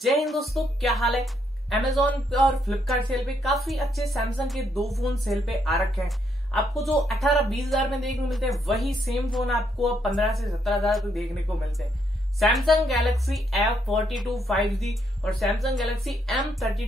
जय हिंद दोस्तों, क्या हाल है? अमेजोन और फ्लिपकार्ट सेल पे काफ़ी अच्छे सैमसंग के दो फ़ोन सेल पे आ रखे हैं। आपको जो 18-20 हज़ार में देखने को मिलते हैं, वही सेम फ़ोन आपको अब 15 से 17 हज़ार तक देखने को मिलते हैं। सैमसंग गैलेक्सी एफ़ फोर्टी और सैमसंग गैलेक्सी एम थर्टी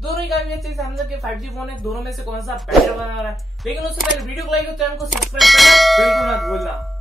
दोनों ही काफ़ी अच्छे सैमसंग के फाइव जी फ़ोन है। दोनों में से कौन सा बेटर बना रहा है? लेकिन उससे पहले वीडियो को लाइक चैनल को सब्सक्राइब करना बिल्कुल मत भूलना।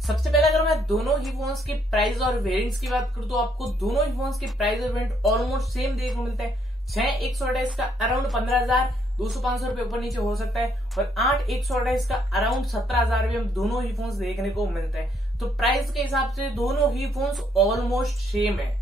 सबसे पहले अगर मैं दोनों ही फोन्स की प्राइस और वेरिएंट्स की बात करूँ तो आपको दोनों ही फोन्स की प्राइस और वेरिएंट ऑलमोस्ट सेम देखने को मिलता है। छह एक सौ अट्ठाईस का अराउंड पंद्रह हज़ार, दो सौ पाँच सौ रुपए ऊपर नीचे हो सकता है, और आठ एक सौ अट्ठाईस का अराउंड सत्रह हज़ार भी हम दोनों ही फोन्स देखने को मिलते हैं। तो प्राइस के हिसाब से दोनों ही फोन्स ऑलमोस्ट सेम है।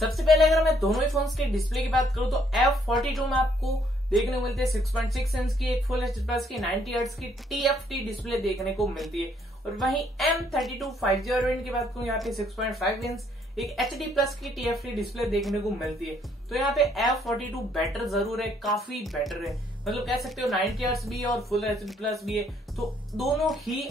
सबसे पहले अगर मैं दोनों ही फोन्स के डिस्प्ले की बात करूँ तो एफ़ फोर्टी टू में आपको देखने को मिलती है सिक्स पॉइंट सिक्स इंच की, एक फुल एच प्लस की नाइनटी हर्ट्स की TFT डिस्प्ले देखने को मिलती है। और वहीं M thirty two five G variant की बात करूँ, यहाँ पे सिक्स पॉइंट फाइव इंच एक एच डी प्लस की टी डिस्प्ले देखने को मिलती है। तो यहाँ पे एफ़ फोर्टी टू बेटर ज़रूर है, काफ़ी बेटर है। मतलब कह सकते हो नाइनटी आवर्स भी है और फुल एच डी प्लस भी है। तो दोनों ही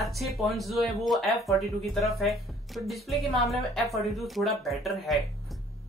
अच्छे पॉइंट्स जो है, वो एफ़ फोर्टी टू की तरफ़ है। तो डिस्प्ले के मामले में एफ़ फोर्टी टू थोड़ा बेटर है।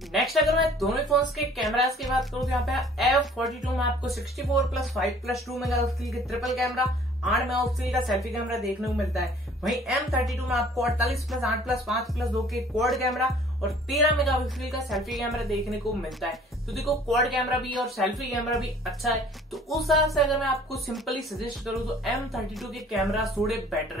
नेक्स्ट अगर मैं दोनों फ़ोन के कैमराज की बात करूँ तो यहाँ पे एफ़ फोर्टी टू में आपको sixty four plus five plus two megapixel के ट्रिपल कैमरा आठ मेगा पिक्सल का सेल्फी कैमरा देखने को मिलता है। वहीं एम थर्टी टू में आपको अड़तालीस प्लस आठ प्लस पाँच प्लस दो के क्वाड कैमरा और तेरह मेगा पिक्सल का सेल्फी कैमरा देखने को मिलता है। तो देखो क्वाड कैमरा भी और सेल्फी कैमरा भी अच्छा है। तो उस हिसाब से अगर मैं आपको सिंपली सजेस्ट करूँ तो एम थर्टी टू के कैमरा थोड़े बेटर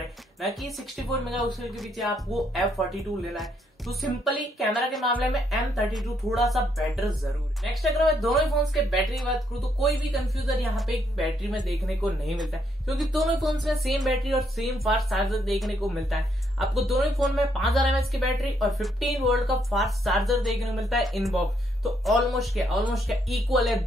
है। ना कि सिक्सटी फोर मेगा पिक्सल के पीछे आपको एफ़ फोर्टी टू लेना है। तो सिंपली कैमरा के मामले में एम थर्टी टू थोड़ा सा बेटर ज़रूर है। नेक्स्ट अगर मैं दोनों फ़ोन के बैटरी की बात करूँ तो कोई भी कंफ्यूजन यहाँ पे बैटरी में देखने को नहीं मिलता है, क्योंकि दोनों फ़ोन में सेम बैटरी और सेम फास्ट चार्जर देखने को मिलता है। आपको दोनों फ़ोन में पाँच हज़ार की बैटरी और फिफ्टीन वोल्ट का फास्ट चार्जर देखने को मिलता है इनबॉक्स तो ऑलमोस्ट क्या ऑलमोस्ट क्या इक्वल है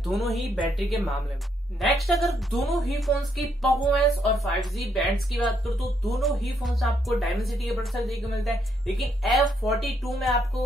दोनों ही बैटरी के मामले में। नेक्स्ट अगर दोनों ही फोन्स की परफॉर्मेंस और 5G बैंड्स की बात करूँ तो दोनों ही फोन्स आपको डायमेंसिटी के प्रोसेसर देखने को मिलता है। लेकिन F42 में आपको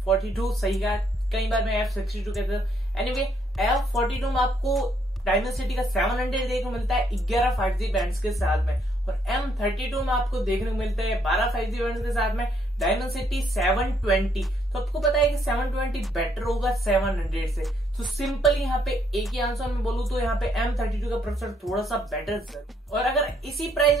42 सही है कई बार मैं F62 कहता हूँ। एनीवे F42 में आपको डायमेंसिटी का 700 देखने को मिलता है 11 5G बैंड्स के साथ में। और M32 में आपको देखने को मिलता है 12 5G बैंड्स के साथ में। डायमेंसिटी 720 तो आपको पता है कि 720 बेटर होगा 700 से। तो सिंपल यहाँ पे एक ही आंसर में बोलूँ तो यहाँ पे M32 का प्रोसेसर थोड़ा सा बेटर सर और अगर इसी प्राइस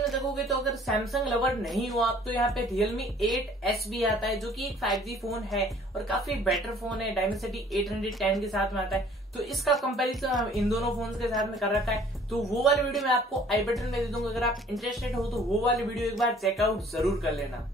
में देखोगे तो अगर सैमसंग लवर नहीं हो आप तो यहाँ पे Realme 8S भी आता है, जो कि एक 5G फ़ोन है और काफ़ी बेटर फ़ोन है। डायमेंसिटी 810 के साथ में आता है। तो इसका कंपैरिजन हम इन दोनों फ़ोन के साथ में कर रखा है। तो वो वाली वीडियो मैं आपको आई बटन में दे दूँगा। अगर आप इंटरेस्टेड हो तो वो वाली वीडियो एक बार चेकआउट ज़रूर कर लेना।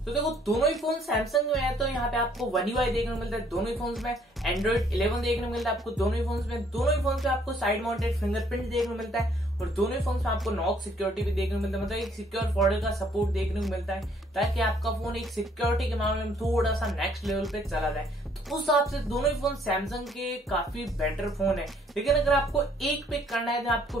तो देखो दोनों ही फ़ोन सैमसंग में है तो यहाँ पे आपको वन यू देखने को मिलता है, दोनों ही फ़ोन में। एंड्रॉइड 11 देखने को मिलता है, आपको दोनों ही फ़ोन में, दोनों ही फ़ोन में आपको साइड माउंटेड फिंगरप्रिंट देखने को मिलता है और दोनों फ़ोन में आपको नॉक सिक्योरिटी भी देखने को मिलता है। मतलब एक सिक्योर फोल्डर का सपोर्ट देखने को मिलता है, ताकि आपका फ़ोन एक सिक्योरिटी के मामले में थोड़ा सा नेक्स्ट लेवल पे चला जाए। तो उस हिसाब से दोनों ही फ़ोन सैमसंग के काफ़ी बेटर फ़ोन है। लेकिन अगर आपको एक पिक करना है तो आपको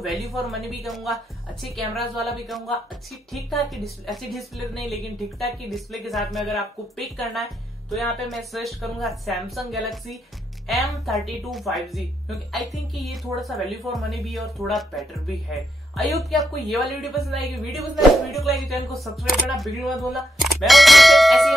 वैल्यू फॉर मनी भी कहूँगा, अच्छे कैमराज वाला भी कहूँगा, अच्छी ठीक ठाक की डिस्प्ले अच्छी डिस्प्ले नहीं, लेकिन ठीक ठाक की डिस्प्ले के साथ में अगर आपको पिक करना है तो यहाँ पे मैं सजेस्ट करूँगा Samsung Galaxy M thirty two five G क्योंकि आई थिंक कि ये थोड़ा सा वैल्यू फॉर मनी भी है और थोड़ा बेटर भी है। आई होप कि आपको ये वाली वीडियो पसंद आएगी वीडियो पसंद आएगी वीडियो को लाइक चैनल को सब्सक्राइब करना बिगड़ मत बोलना मैं ऐसी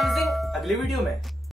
अगली वीडियो में।